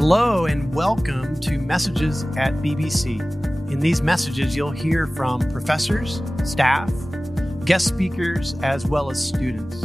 Hello, and welcome to Messages at BBC. In these messages, you'll hear from professors, staff, guest speakers, as well as students.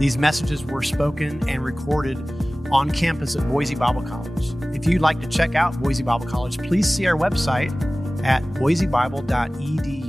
These messages were spoken and recorded on campus at Boise Bible College. If you'd like to check out Boise Bible College, please see our website at boisebible.edu.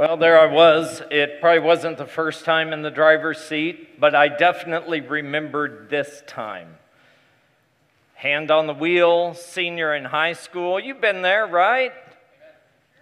Well, there I was. It probably wasn't the first time in the driver's seat, but I definitely remembered this time. Hand on the wheel, senior in high school. You've been there, right?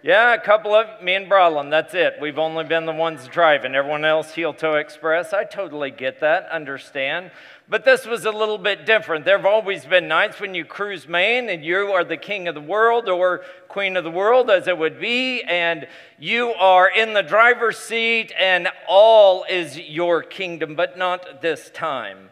Yeah, a couple of me and Brodlin, that's it. We've only been the ones driving. Everyone else, heel toe express. I totally get that, understand. But this was a little bit different. There have always been nights when you cruise Main and you are the king of the world or queen of the world, as it would be, and you are in the driver's seat and all is your kingdom, but not this time.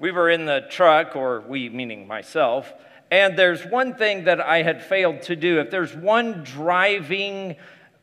We were in the truck, or we meaning myself and there's one thing that I had failed to do. If there's one driving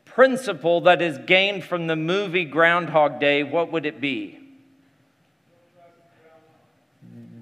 principle that is gained from the movie Groundhog Day, what would it be?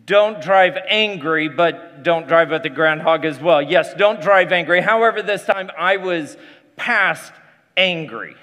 Don't drive angry, but don't drive with the groundhog as well. Yes, don't drive angry. However, this time I was past angry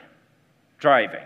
driving.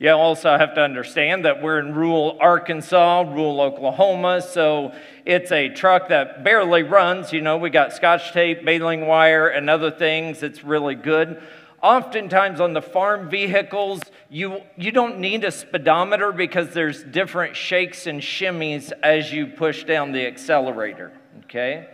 You also have to understand that we're in rural Arkansas, rural Oklahoma, so it's a truck that barely runs. You know, we got scotch tape, baling wire, and other things. It's really good. Oftentimes on the farm vehicles, you, you don't need a speedometer because there's different shakes and shimmies as you push down the accelerator, okay?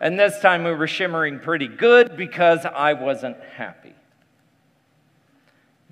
And this time we were shimmering pretty good because I wasn't happy.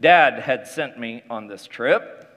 Dad had sent me on this trip,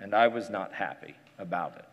and I was not happy about it.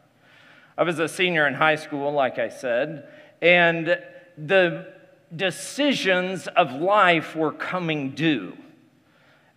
I was a senior in high school, like I said, and the decisions of life were coming due.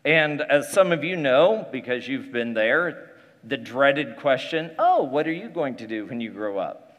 And as some of you know, because you've been there, the dreaded question oh, what are you going to do when you grow up?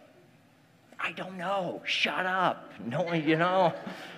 I don't know. Shut up. No, you know,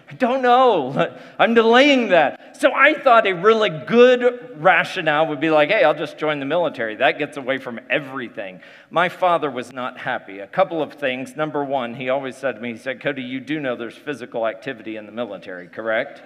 I don't know. I'm delaying that. So I thought a really good rationale would be like, hey, I'll just join the military. That gets away from everything. My father was not happy. A couple of things. Number one, he always said to me, he said, Cody, you do know there's physical activity in the military, correct?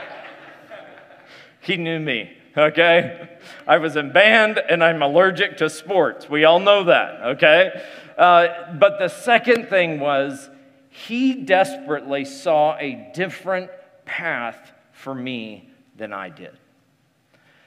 he knew me okay? I was in band and I'm allergic to sports. We all know that, okay? Uh, but the second thing was he desperately saw a different path for me than I did.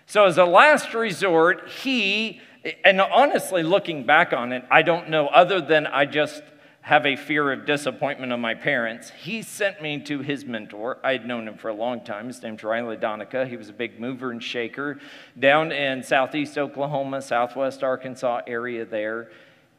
So, as a last resort, he, and honestly, looking back on it, I don't know, other than I just have a fear of disappointment of my parents, he sent me to his mentor. I had known him for a long time. His name's Riley Donica. He was a big mover and shaker down in southeast Oklahoma, southwest Arkansas area there.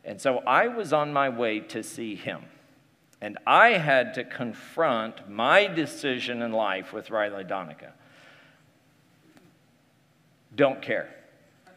And so I was on my way to see him. And I had to confront my decision in life with Riley Donica. Don't care.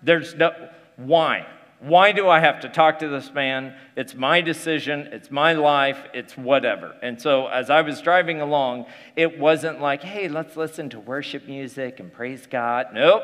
There's no, why? Why do I have to talk to this man? It's my decision, it's my life, it's whatever. And so as I was driving along, it wasn't like, hey, let's listen to worship music and praise God. Nope.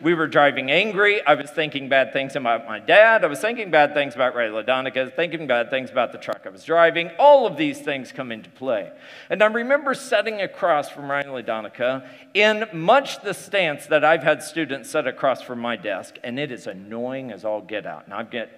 We were driving angry. I was thinking bad things about my dad. I was thinking bad things about Ray LaDonica, thinking bad things about the truck I was driving. All of these things come into play. And I remember sitting across from Ryan LaDonica in much the stance that I've had students sit across from my desk, and it is annoying as all get out. And I get,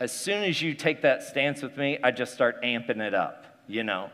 as soon as you take that stance with me, I just start amping it up, you know.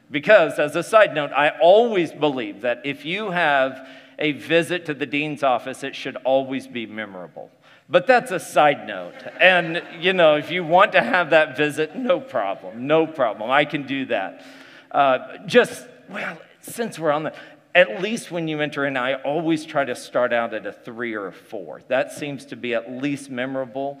Because, as a side note, I always believe that if you have a visit to the dean's office, it should always be memorable. But that's a side note. And, you know, if you want to have that visit, no problem, no problem. I can do that. Uh, just, well, since we're on the, at least when you enter in, I always try to start out at a three or a four. That seems to be at least memorable.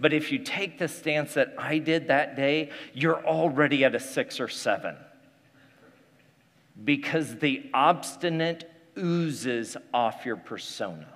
But if you take the stance that I did that day, you're already at a six or seven. Because the obstinate oozes off your persona.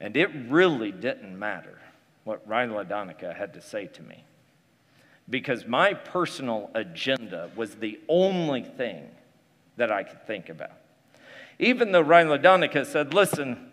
And it really didn't matter what Ryan had to say to me because my personal agenda was the only thing that I could think about. Even though Ryan LaDonica said, listen,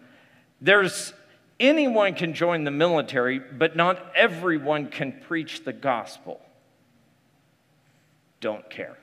there's Anyone can join the military, but not everyone can preach the gospel. Don't care.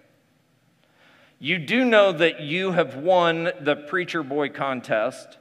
You do know that you have won the Preacher Boy contest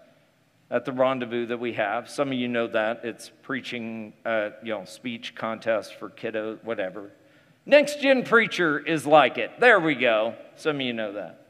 at the rendezvous that we have. Some of you know that. It's preaching, uh, you know, speech contest for kiddos, whatever. Next Gen Preacher is like it. There we go. Some of you know that.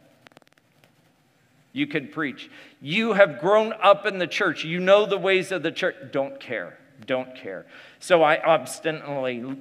You can preach. You have grown up in the church. You know the ways of the church. Don't care. Don't care. So I obstinately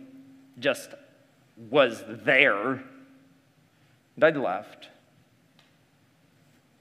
just was there. And I left.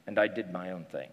And I did my own thing.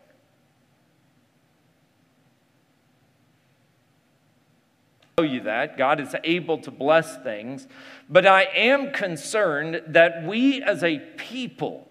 You that. God is able to bless things. But I am concerned that we as a people,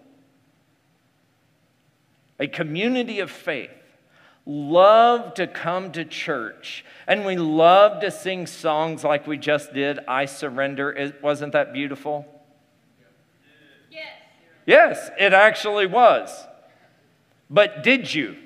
a community of faith, love to come to church and we love to sing songs like we just did, I Surrender. It, Wasn't that beautiful? Yes. Yes, it actually was. But did you?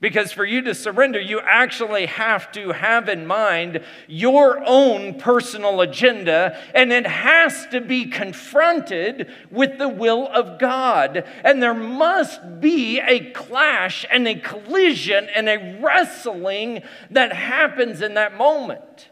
Because for you to surrender, you actually have to have in mind your own personal agenda, and it has to be confronted with the will of God. And there must be a clash and a collision and a wrestling that happens in that moment.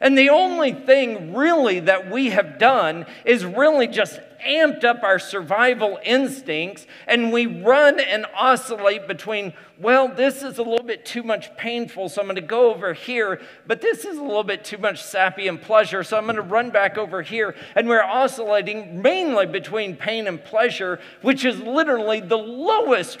And the only thing really that we have done is really just amped up our survival instincts and we run and oscillate between, well, this is a little bit too much painful, so I'm going to go over here, but this is a little bit too much sappy and pleasure, so I'm going to run back over here. And we're oscillating mainly between pain and pleasure, which is literally the lowest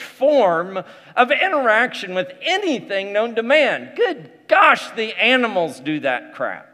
form of interaction with anything known to man. Good gosh, the animals do that crap.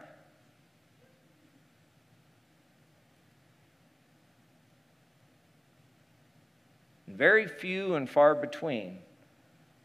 Very few and far between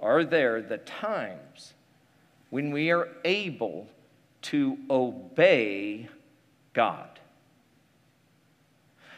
are there the times when we are able to obey God.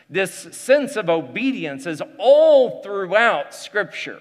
This sense of obedience is all throughout Scripture.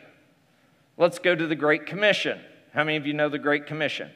Let's go to the Great Commission. How many of you know the Great Commission?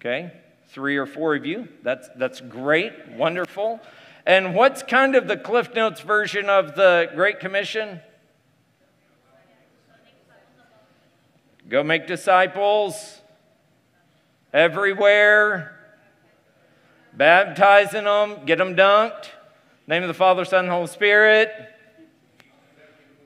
Okay, three or four of you. That's, that's great, wonderful. And what's kind of the Cliff Notes version of the Great Commission? Go make disciples everywhere, baptizing them, get them dunked. Name of the Father, Son, and Holy Spirit.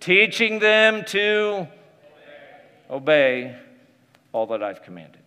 Teaching them to obey all that I've commanded.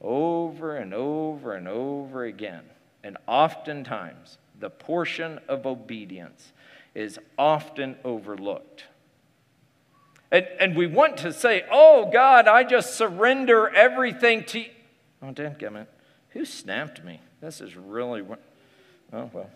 Over and over and over again. And oftentimes, the portion of obedience is often overlooked. And, and we want to say, Oh, God, I just surrender everything to you. Oh, it. who snapped me? This is really. Oh, well.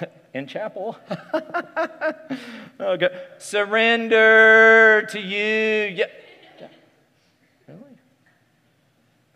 In chapel. okay. Surrender to you. Yeah. Really?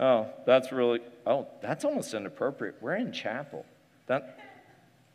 Oh, that's really. Oh, that's almost inappropriate. We're in chapel. That,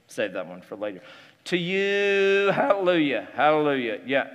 save that one for later. To you, hallelujah, hallelujah. Yeah.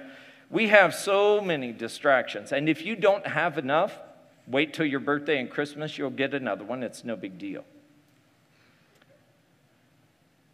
We have so many distractions. And if you don't have enough, wait till your birthday and Christmas, you'll get another one. It's no big deal.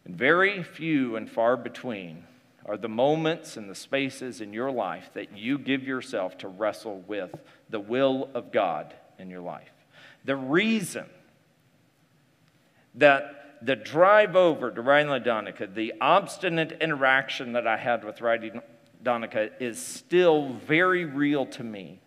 And very few and far between are the moments and the spaces in your life that you give yourself to wrestle with the will of God in your life. The reason that the drive over to Rhinelander Donica, the obstinate interaction that I had with Riley Donica is still very real to me.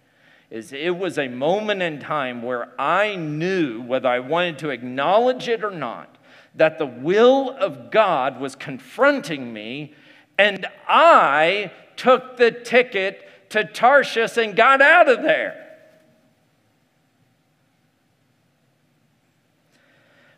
Is it was a moment in time where I knew, whether I wanted to acknowledge it or not, that the will of God was confronting me, and I took the ticket to Tarshish and got out of there.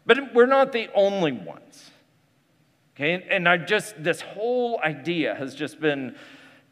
But we're not the only ones. Okay, and I just, this whole idea has just been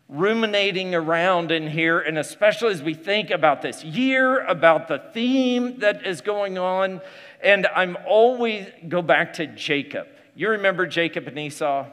ruminating around in here, and especially as we think about this year, about the theme that is going on. And I'm always go back to Jacob. You remember Jacob and Esau? A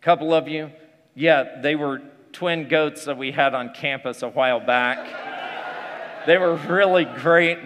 couple of you? Yeah, they were twin goats that we had on campus a while back. they were really great.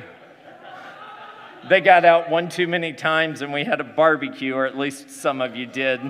They got out one too many times and we had a barbecue, or at least some of you did.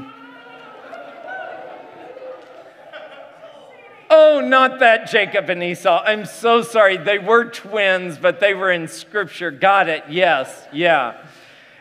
Oh, not that Jacob and Esau. I'm so sorry. They were twins, but they were in scripture. Got it. Yes. Yeah.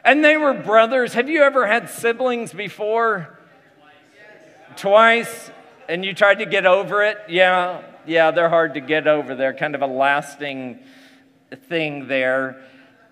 And they were brothers. Have you ever had siblings before? Twice. And you tried to get over it? Yeah. Yeah, they're hard to get over. They're kind of a lasting thing there.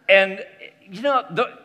And, you know, the,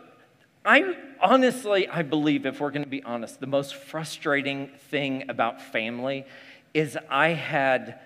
I honestly, I believe, if we're going to be honest, the most frustrating thing about family is I had,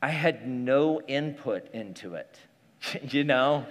I had no input into it. you know?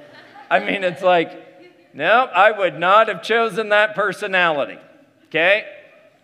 I mean, it's like, Nope, I would not have chosen that personality. Okay?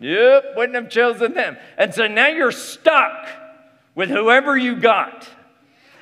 Yep, wouldn't have chosen them. And so now you're stuck with whoever you got.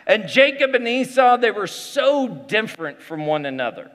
And Jacob and Esau, they were so different from one another.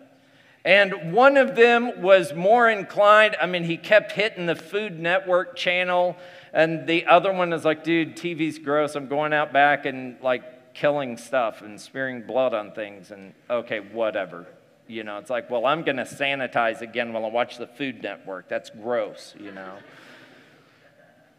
And one of them was more inclined, I mean, he kept hitting the Food Network channel. And the other one is like, dude, TV's gross. I'm going out back and like killing stuff and smearing blood on things. And okay, whatever. You know, it's like, well, I'm going to sanitize again while I watch the Food Network. That's gross, you know.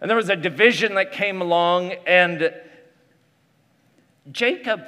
And there was a division that came along, and Jacob,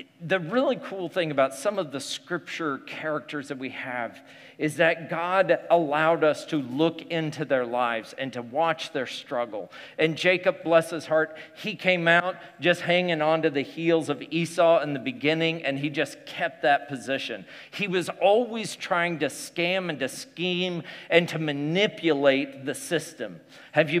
the really cool thing about some of the scripture characters that we have is that God allowed us to look into their lives and to watch their struggle. And Jacob, bless his heart, he came out just hanging on to the heels of Esau in the beginning, and he just kept that position. He was always trying to scam and to scheme and to manipulate the system. Have you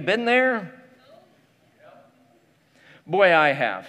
been there? Boy, I have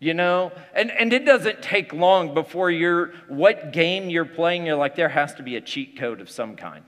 you know? And, and it doesn't take long before you're what game you're playing you're like there has to be a cheat code of some kind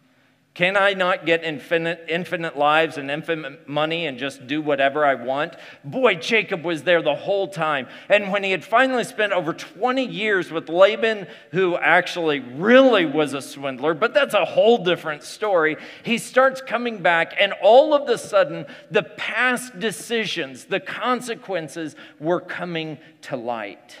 can I not get infinite, infinite lives and infinite money and just do whatever I want? Boy, Jacob was there the whole time. And when he had finally spent over 20 years with Laban, who actually really was a swindler, but that's a whole different story, he starts coming back, and all of a sudden, the past decisions, the consequences were coming to light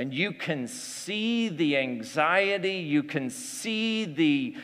and you can see the anxiety, you can see the,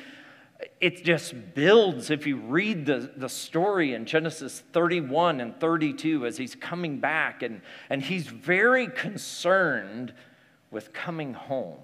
it just builds if you read the, the story in Genesis 31 and 32 as he's coming back, and, and he's very concerned with coming home.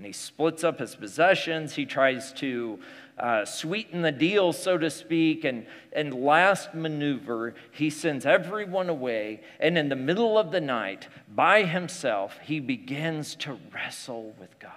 And he splits up his possessions, he tries to uh, sweeten the deal, so to speak. And, and last maneuver, he sends everyone away. And in the middle of the night, by himself, he begins to wrestle with God.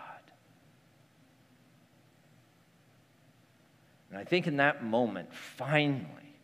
And I think in that moment, finally,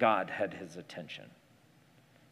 God had his attention.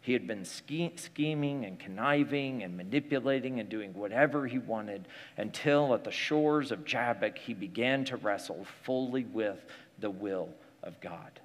He had been scheming and conniving and manipulating and doing whatever he wanted until at the shores of Jabbok he began to wrestle fully with the will of God.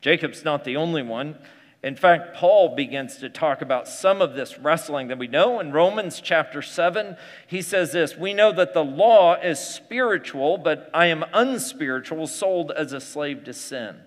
Jacob's not the only one. In fact, Paul begins to talk about some of this wrestling that we know. In Romans chapter 7, he says this We know that the law is spiritual, but I am unspiritual, sold as a slave to sin.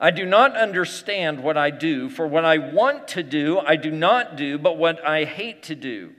I do not understand what I do, for what I want to do, I do not do, but what I hate to do.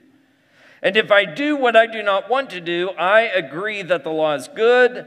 And if I do what I do not want to do, I agree that the law is good.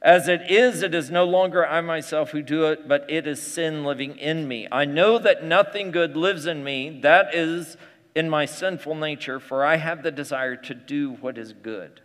As it is, it is no longer I myself who do it, but it is sin living in me. I know that nothing good lives in me, that is in my sinful nature, for I have the desire to do what is good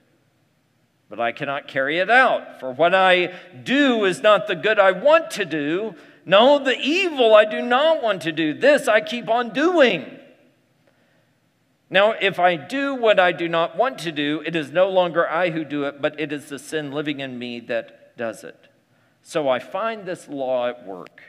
but I cannot carry it out. For what I do is not the good I want to do. No, the evil I do not want to do. This I keep on doing. Now, if I do what I do not want to do, it is no longer I who do it, but it is the sin living in me that does it. So I find this law at work.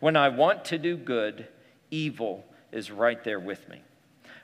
When I want to do good, evil is right there with me.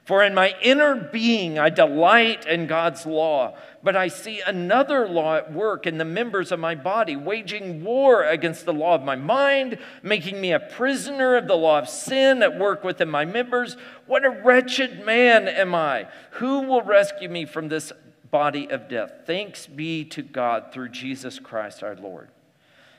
For in my inner being I delight in God's law, but I see another law at work in the members of my body, waging war against the law of my mind, making me a prisoner of the law of sin at work within my members. What a wretched man am I! Who will rescue me from this body of death. Thanks be to God through Jesus Christ our Lord.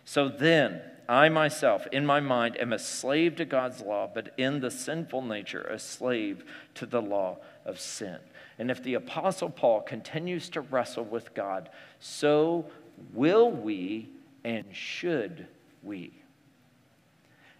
So then, I myself, in my mind, am a slave to God's law, but in the sinful nature, a slave to the law of sin. And if the Apostle Paul continues to wrestle with God, so will we and should we.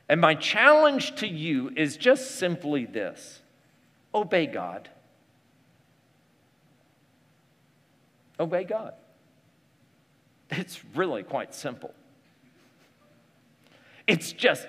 And my challenge to you is just simply this obey God. Obey God. It's really quite simple. It's just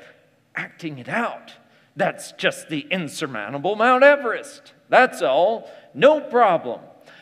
acting it out. That's just the insurmountable Mount Everest. That's all. No problem.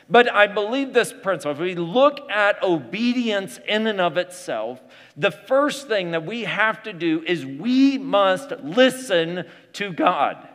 But I believe this principle. If we look at obedience in and of itself, the first thing that we have to do is we must listen to God.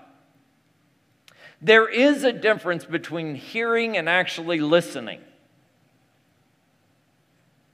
There is a difference between hearing and actually listening.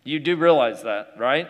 You do realize that, right?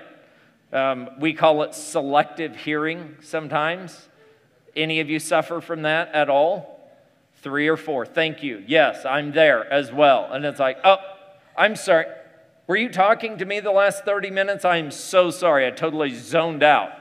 Um, we call it selective hearing sometimes. Any of you suffer from that at all? Three or four. Thank you. Yes, I'm there as well. And it's like, oh, I'm sorry. Were you talking to me the last 30 minutes? I'm so sorry. I totally zoned out.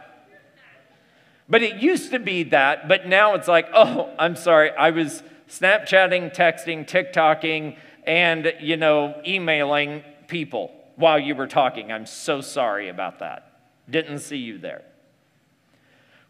But it used to be that, but now it's like, oh, I'm sorry. I was Snapchatting, texting, TikToking, and, you know, emailing people while you were talking. I'm so sorry about that. Didn't see you there.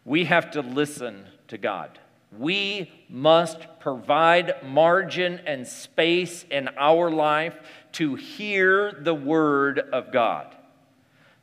We have to listen to God. We must provide margin and space in our life to hear the word of God.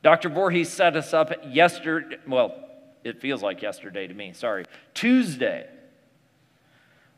Dr. Voorhees set us up yesterday, well, it feels like yesterday to me, sorry, Tuesday,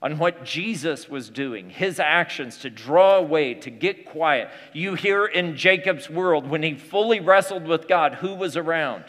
on what Jesus was doing, his actions to draw away, to get quiet. You hear in Jacob's world, when he fully wrestled with God, who was around?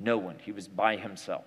No one. He was by himself.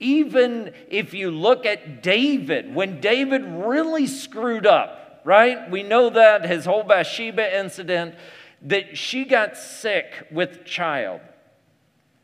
Even if you look at David, when David really screwed up, right? We know that his whole Bathsheba incident, that she got sick with child.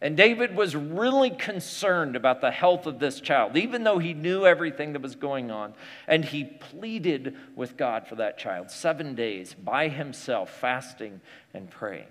And David was really concerned about the health of this child, even though he knew everything that was going on. And he pleaded with God for that child seven days by himself, fasting and praying.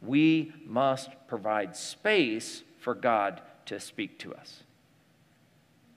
We must provide space for God to speak to us.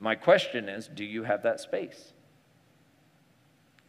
My question is do you have that space?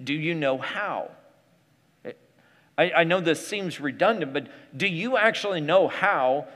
Do you know how? I, I know this seems redundant, but do you actually know how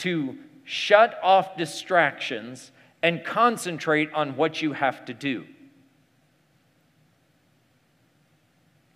to shut off distractions and concentrate on what you have to do?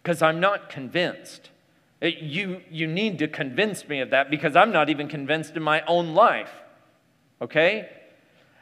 Because I'm not convinced. Uh, you, you need to convince me of that because I'm not even convinced in my own life. Okay?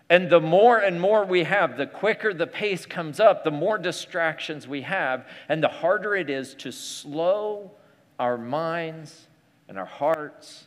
And the more and more we have, the quicker the pace comes up, the more distractions we have, and the harder it is to slow our minds and our hearts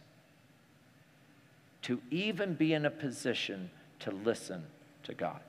to even be in a position to listen to God.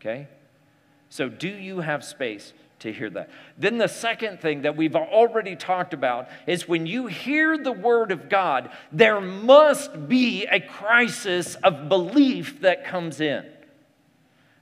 Okay? So, do you have space to hear that. Then, the second thing that we've already talked about is when you hear the word of God, there must be a crisis of belief that comes in.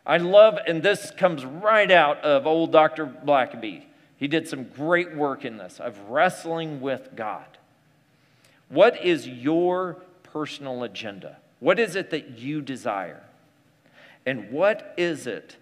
I love, and this comes right out of old Dr. Blackaby. He did some great work in this of wrestling with God. What is your personal agenda? What is it that you desire? And what is it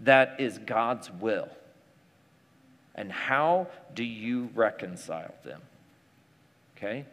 that is God's will? And how do you reconcile them? Okay?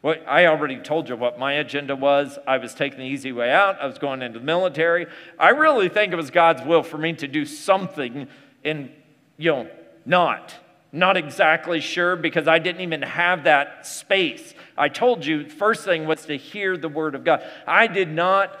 Well, I already told you what my agenda was. I was taking the easy way out. I was going into the military. I really think it was God's will for me to do something in, you know, not. Not exactly sure because I didn't even have that space. I told you, first thing was to hear the word of God. I did not,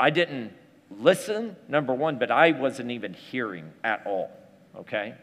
I didn't listen, number one, but I wasn't even hearing at all okay,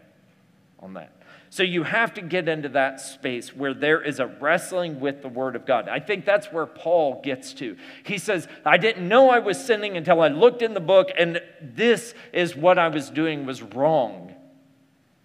on that. So you have to get into that space where there is a wrestling with the Word of God. I think that's where Paul gets to. He says, I didn't know I was sinning until I looked in the book, and this is what I was doing was wrong.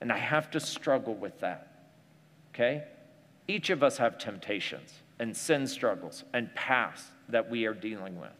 And I have to struggle with that. Okay? Each of us have temptations and sin struggles and past that we are dealing with.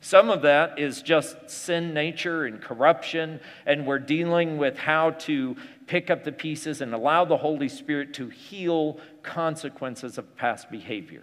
Some of that is just sin nature and corruption, and we're dealing with how to pick up the pieces and allow the Holy Spirit to heal consequences of past behavior.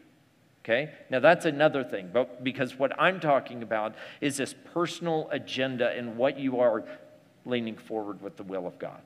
Okay? Now that's another thing, but because what I'm talking about is this personal agenda and what you are leaning forward with the will of God.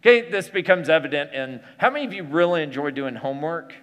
Okay, this becomes evident in how many of you really enjoy doing homework?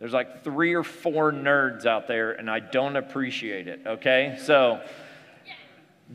There's like three or four nerds out there, and I don't appreciate it, okay? So,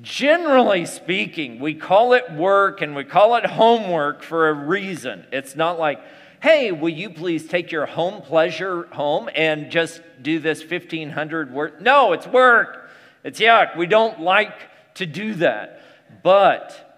generally speaking, we call it work and we call it homework for a reason. It's not like, hey, will you please take your home pleasure home and just do this 1500 work? No, it's work. It's yuck. We don't like to do that. But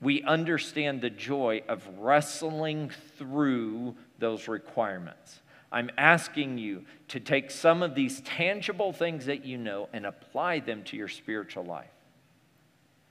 we understand the joy of wrestling through those requirements. I'm asking you to take some of these tangible things that you know and apply them to your spiritual life.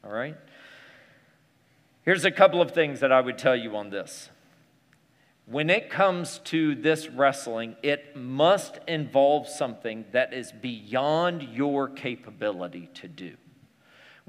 All right? Here's a couple of things that I would tell you on this. When it comes to this wrestling, it must involve something that is beyond your capability to do.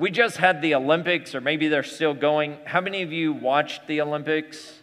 We just had the Olympics, or maybe they're still going. How many of you watched the Olympics?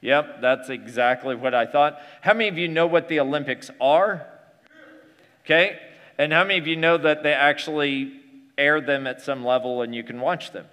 Yep, that's exactly what I thought. How many of you know what the Olympics are? Okay. And how many of you know that they actually air them at some level and you can watch them?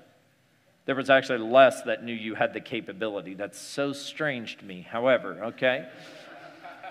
There was actually less that knew you had the capability. That's so strange to me. However, okay.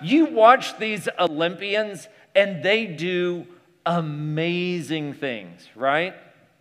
You watch these Olympians and they do amazing things, right?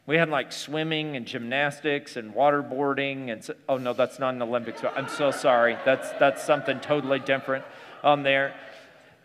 We had like swimming and gymnastics and waterboarding and oh no, that's not an Olympics. I'm so sorry. That's that's something totally different on there.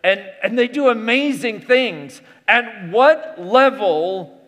And and they do amazing things. At what level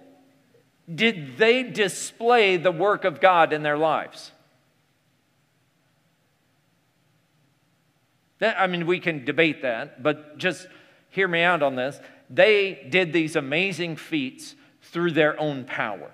did they display the work of God in their lives? That, I mean, we can debate that, but just hear me out on this. They did these amazing feats through their own power.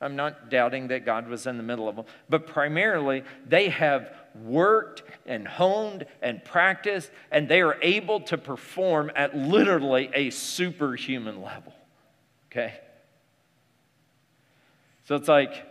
I'm not doubting that God was in the middle of them, but primarily they have worked and honed and practiced, and they are able to perform at literally a superhuman level. Okay? So it's like,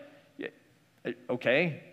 uh, okay,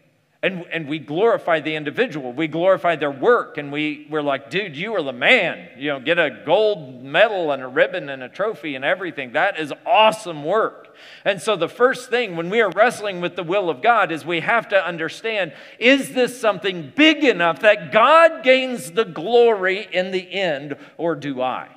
and, and we glorify the individual. We glorify their work. And we, we're like, dude, you are the man. You know, get a gold medal and a ribbon and a trophy and everything. That is awesome work. And so the first thing when we are wrestling with the will of God is we have to understand is this something big enough that God gains the glory in the end, or do I?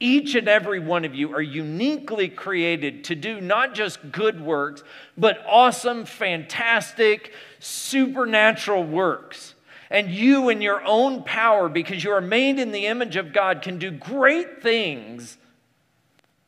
Each and every one of you are uniquely created to do not just good works, but awesome, fantastic, supernatural works. And you, in your own power, because you are made in the image of God, can do great things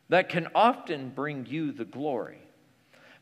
that can often bring you the glory.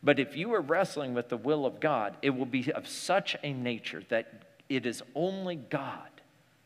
But if you are wrestling with the will of God, it will be of such a nature that it is only God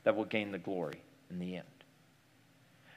that will gain the glory in the end.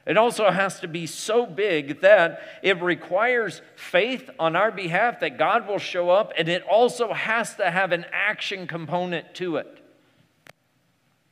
It also has to be so big that it requires faith on our behalf that God will show up, and it also has to have an action component to it.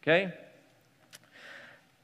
Okay?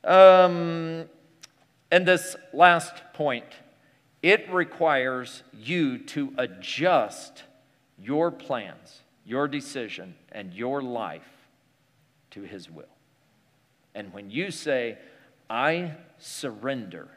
Um, and this last point it requires you to adjust your plans, your decision, and your life to His will. And when you say, I surrender,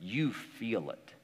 you feel it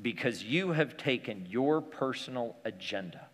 because you have taken your personal agenda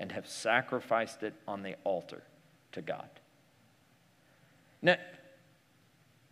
and have sacrificed it on the altar to God. Now,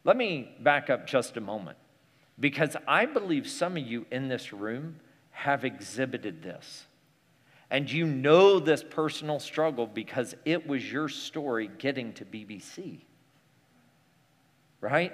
let me back up just a moment because I believe some of you in this room have exhibited this. And you know this personal struggle because it was your story getting to BBC right?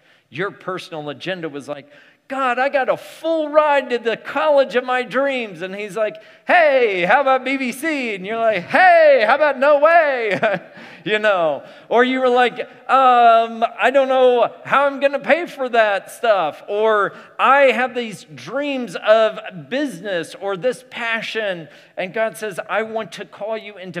Your personal agenda was like, God, I got a full ride to the college of my dreams. And he's like, hey, how about BBC? And you're like, hey, how about No Way? you know, or you were like, um, I don't know how I'm going to pay for that stuff. Or I have these dreams of business or this passion. And God says, I want to call you into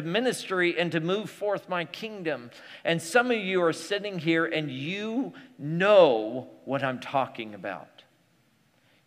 ministry and to move forth my kingdom. And some of you are sitting here and you know what I'm talking about.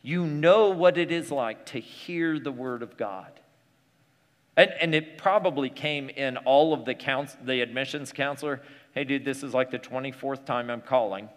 You know what it is like to hear the word of God. And, and it probably came in all of the, counts, the admissions counselor. Hey, dude, this is like the 24th time I'm calling,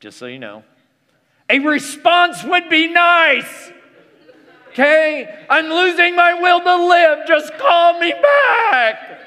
just so you know. A response would be nice. Okay? I'm losing my will to live. Just call me back.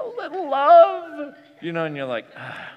A little love. You know, and you're like, ah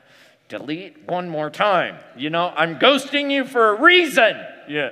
delete one more time. You know, I'm ghosting you for a reason. Yeah.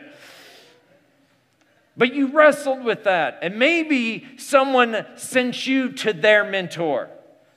But you wrestled with that. And maybe someone sent you to their mentor,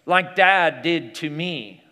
like dad did to me.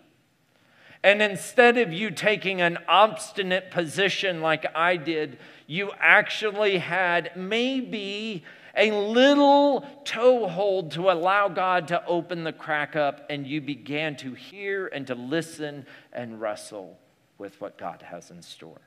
And instead of you taking an obstinate position like I did, you actually had maybe a little toehold to allow God to open the crack up, and you began to hear and to listen and wrestle with what God has in store.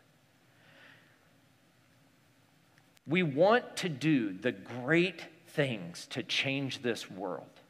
We want to do the great things to change this world,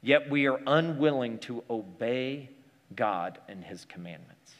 yet we are unwilling to obey God and His commandments.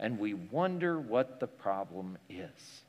And we wonder what the problem is.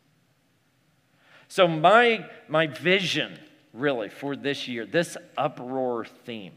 So, my, my vision really for this year, this uproar theme,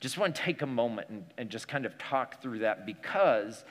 just want to take a moment and, and just kind of talk through that because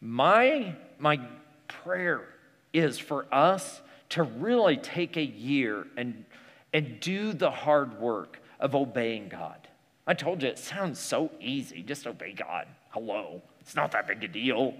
my, my prayer is for us to really take a year and, and do the hard work of obeying God. I told you it sounds so easy. Just obey God. Hello. It's not that big a deal.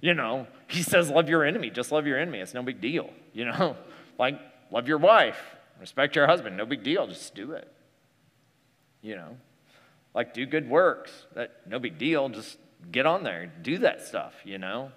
You know, he says, love your enemy. Just love your enemy. It's no big deal. You know, like, love your wife, respect your husband, no big deal, just do it. You know, like do good works, that no big deal, just get on there, do that stuff, you know.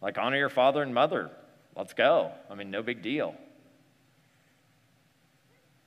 Like honor your father and mother, let's go. I mean, no big deal.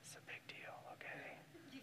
It's a big deal, okay?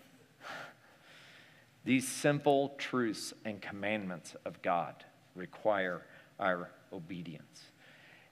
These simple truths and commandments of God require our obedience.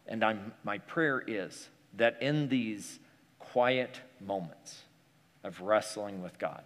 And I'm, my prayer is that in these quiet moments of wrestling with God,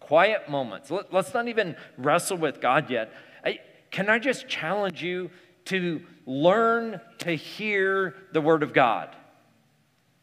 quiet moments, let, us not even wrestle with God yet. I, can I just challenge you to learn to hear the Word of God?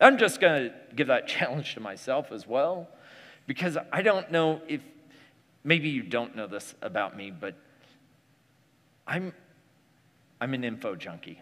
I'm just going to give that challenge to myself as well because I don't know if maybe you don't know this about me, but I'm, I'm an info junkie.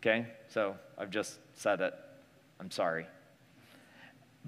Okay? So I've just said it. I'm sorry.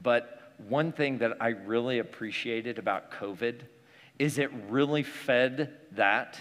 But one thing that I really appreciated about COVID is it really fed that.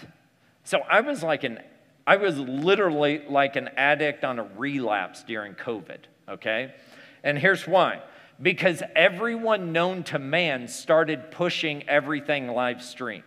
So I was like an I was literally like an addict on a relapse during COVID, okay? And here's why. Because everyone known to man started pushing everything live stream.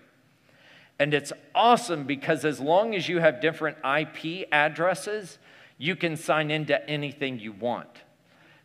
And it's awesome because as long as you have different IP addresses, you can sign into anything you want.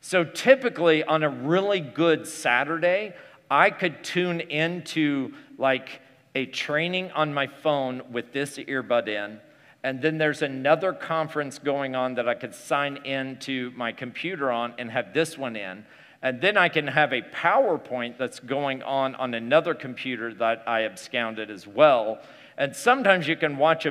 So typically on a really good Saturday, I could tune into like a training on my phone with this earbud in. And then there's another conference going on that I could sign into my computer on and have this one in. And then I can have a PowerPoint that's going on on another computer that I absconded as well. And sometimes you can watch a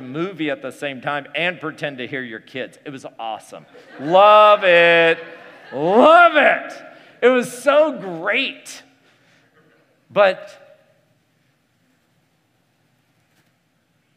movie at the same time and pretend to hear your kids. It was awesome. Love it. Love it. It was so great. But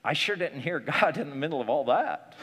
I sure didn't hear God in the middle of all that.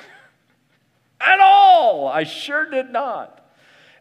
At all. I sure did not.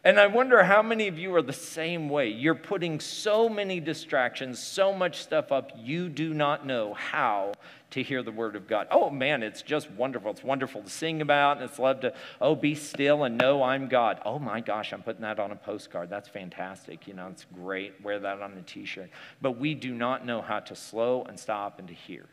And I wonder how many of you are the same way. You're putting so many distractions, so much stuff up, you do not know how to hear the word of God. Oh man, it's just wonderful. It's wonderful to sing about, and it's love to, oh, be still and know I'm God. Oh my gosh, I'm putting that on a postcard. That's fantastic. You know, it's great. Wear that on a t shirt. But we do not know how to slow and stop and to hear.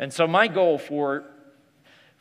And so, my goal for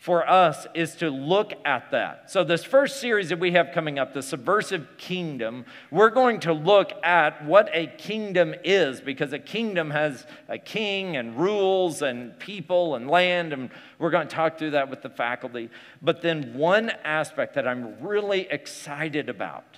for us is to look at that. So, this first series that we have coming up, the Subversive Kingdom, we're going to look at what a kingdom is because a kingdom has a king and rules and people and land, and we're going to talk through that with the faculty. But then, one aspect that I'm really excited about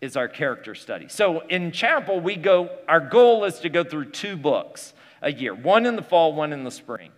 is our character study. So, in chapel, we go, our goal is to go through two books a year one in the fall, one in the spring.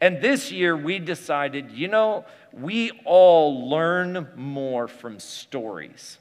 And this year we decided, you know, we all learn more from stories,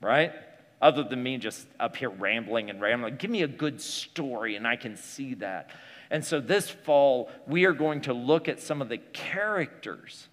right? Other than me just up here rambling and rambling. Give me a good story and I can see that. And so this fall, we are going to look at some of the characters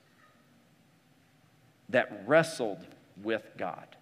that wrestled with God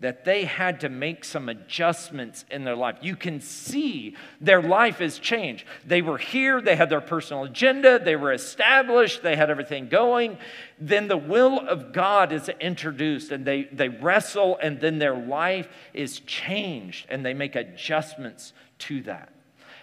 that they had to make some adjustments in their life. You can see their life has changed. They were here, they had their personal agenda, they were established, they had everything going. Then the will of God is introduced and they, they wrestle, and then their life is changed and they make adjustments to that.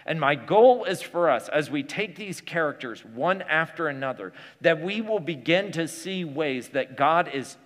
And my goal is for us, as we take these characters one after another, that we will begin to see ways that God is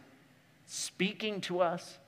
speaking to us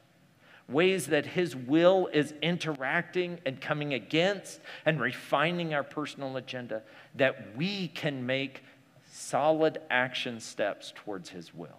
ways that His will is interacting and coming against and refining our personal agenda, that we can make solid action steps towards His will.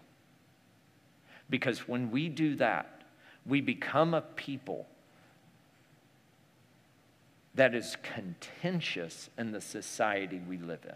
Because when we do that, we become a people that is contentious in the society we live in.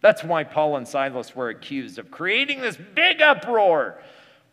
That's why Paul and Silas were accused of creating this big uproar.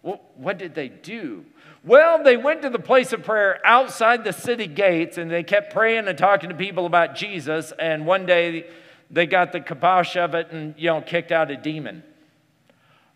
Well, what did they do? Well, they went to the place of prayer outside the city gates and they kept praying and talking to people about Jesus. And one day they got the kibosh of it and, you know, kicked out a demon.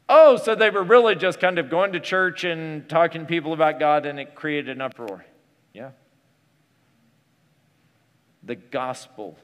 Oh, so they were really just kind of going to church and talking to people about God and it created an uproar. Yeah. The gospel,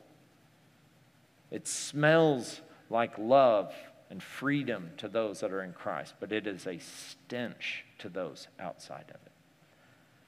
it smells like love and freedom to those that are in Christ, but it is a stench to those outside of it.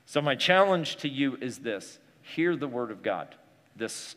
So, my challenge to you is this hear the word of God this,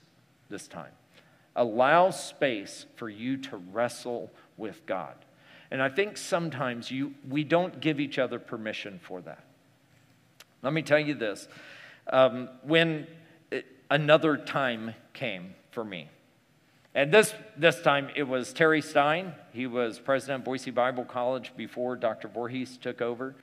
this time. Allow space for you to wrestle with God. And I think sometimes you, we don't give each other permission for that. Let me tell you this. Um, when it, another time came for me, and this, this time it was Terry Stein. He was president of Boise Bible College before Dr. Voorhees took over.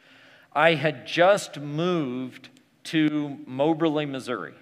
I had just moved to Moberly, Missouri.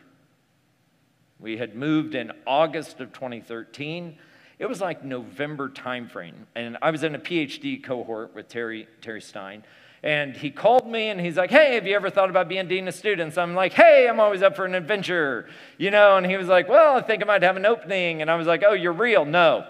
We had moved in August of 2013. It was like November timeframe. And I was in a PhD cohort with Terry, Terry Stein. And he called me and he's like, Hey, have you ever thought about being dean of students? I'm like, Hey, I'm always up for an adventure. You know, and he was like, Well, I think I might have an opening. And I was like, Oh, you're real? No.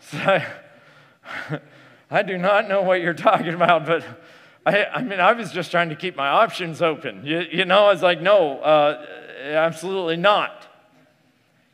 so I do not know what you're talking about, but I, I mean, I was just trying to keep my options open. You, you know, I was like, No, uh, absolutely not.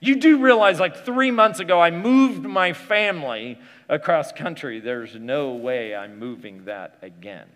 You do realize, like three months ago, I moved my family across country. There's no way I'm moving that again.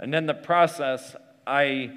And in the process, I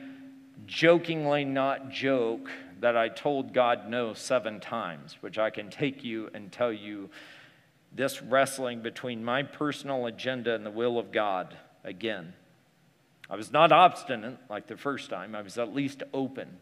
jokingly not joke that I told God no seven times, which I can take you and tell you this wrestling between my personal agenda and the will of God again. I was not obstinate like the first time, I was at least open.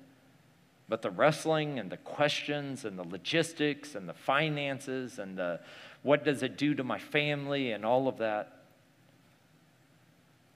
But the wrestling and the questions and the logistics and the finances and the what does it do to my family and all of that.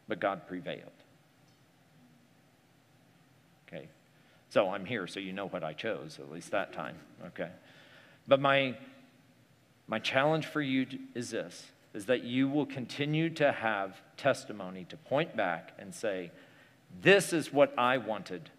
But God prevailed. Okay. So I'm here, so you know what I chose, at least that time. Okay. But my my challenge for you is this is that you will continue to have testimony to point back and say, This is what I wanted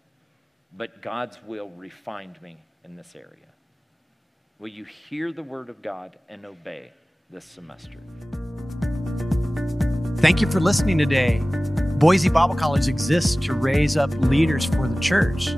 but God's will refined me in this area. Will you hear the word of God and obey this semester? Thank you for listening today. Boise Bible College exists to raise up leaders for the church,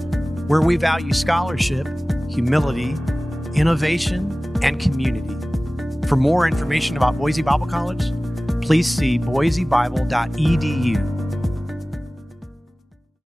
where we value scholarship, humility, innovation, and community. For more information about Boise Bible College, please see boisebible.edu